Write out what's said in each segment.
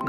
Hi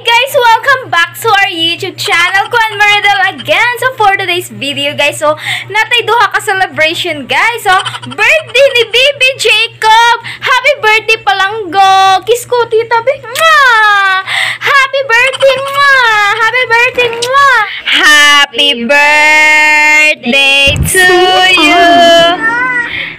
guys! Welcome back to our YouTube channel, Kwan Maridel again. So for today's video guys, so natay duha ka celebration guys. So birthday ni Baby Jacob! Happy birthday palanggo! Kiss ko tita be. Mwah! Happy birthday! Mwah! Happy birthday! Mwah! Happy birthday to you!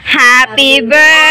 Happy birthday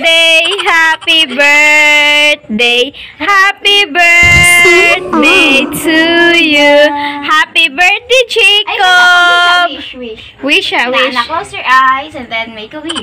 happy birthday, happy birthday to you. Happy birthday, Jacob! wish, wish. Wish, ah, wish. na, close your eyes and then make a wish.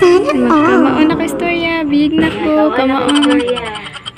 Kamaon na ka istorya. Big na ko. Kamaon.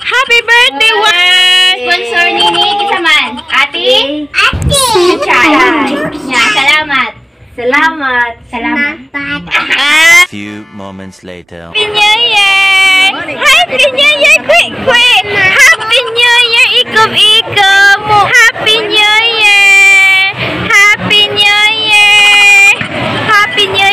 Happy birthday, Wes! Sponsor ni ni Kisaman. Ate? Ate! Chay. Yan, salamat. Salamat. Salamat. Few moments later. Happy New Year! Happy New Year! Quick, quick! Happy New Year! Ikaw-ikaw mo! Happy New Year! Happy New Year! Happy New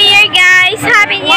Year, guys! Happy New Year!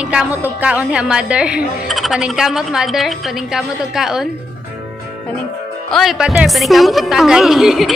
Paningkamot og kaon diha mother. Paningkamot mother, paningkamot og kaon. Paning Oy, father, paningkamot og tagay.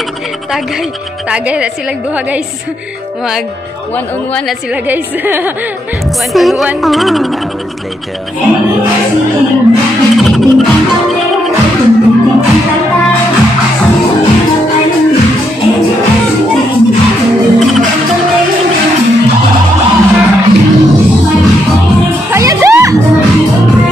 tagay. Tagay na silang duha, guys. Mag one on one na sila, guys. one on one. Hours later.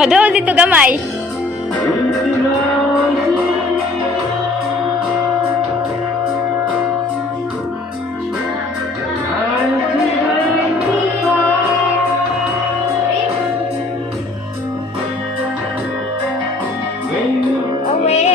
Padol dito gamay.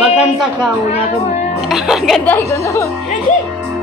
Maganda ka, unya ka. Maganda ko no. Ready?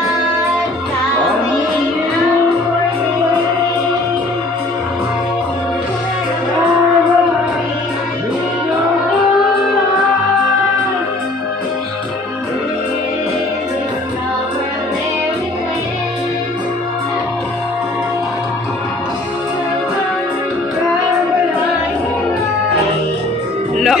lộn